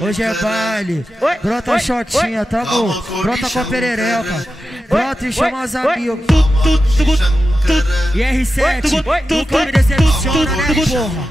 Hoje é baile, brota shotinha, tá bom? Brota com a perereca, brota e chama os amigos. E R7, nunca me decepciona, né, porra?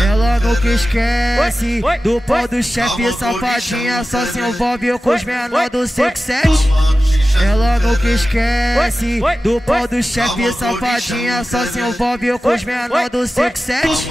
Ela nunca esquece do pau do chefe, safadinha, só se envolve com os menores do 57. Ela nunca esquece do pau do chefe, safadinha, só se envolve com os menores do 57.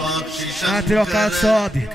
Na piroca sobe,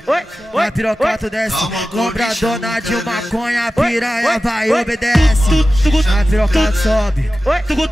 na piroca tu desce, lombradona de maconha, piranha vai obedece. Na piroca sobe,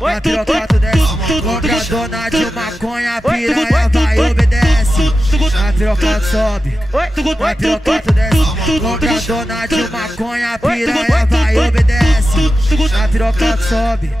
na piroca tu desce, lombradona de maconha, piranha vai obedece. Na piroca sobe, na piroca tu desce, lombradona de maconha, piranha vai obedece. Na piroca sobe,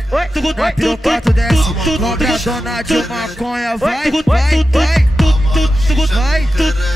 na piroca tu desce, lombradona de maconha, vai, vai, vai.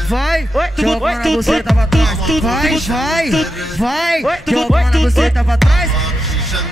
Vai, vai, jogando na buceta pra trás. Vai, vai, vai, jogando na buceta pra trás.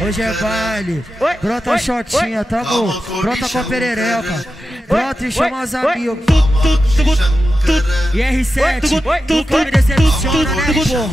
Hoje é baile, brota shotinha, tá bom? Brota com a perereca, brota e chama os amigos. E R7, nunca me decepciona, né, porra?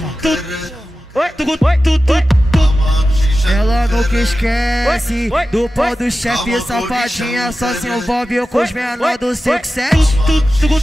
Ela nunca esquece do pau do chefe, safadinha, só se envolve com os menores do 57.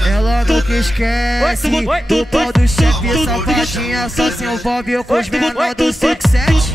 Ela nunca esquece do pau do chefe, safadinha, só se envolve com os menores do 57.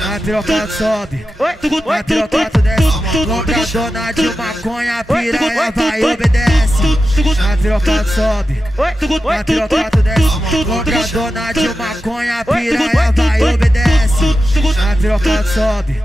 Na piroca sobe, na piroca tu desce, lombradona de maconha, piranha vai obedece. Na piroca sobe, na piroca tu desce, lombradona de maconha, piranha vai obedece. Na piroca sobe,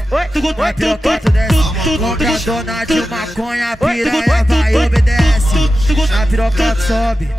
na piroca desce, lombradona de maconha, piranha vai obedece. Na piroca sobe,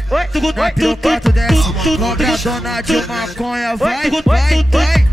na piroca desce, lombradona de maconha vai, vai, vai.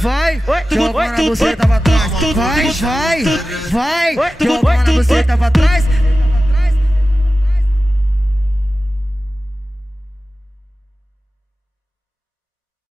Vai, vai, jogando na buceta pra trás. Vai, vai, vai, jogando na buceta pra trás.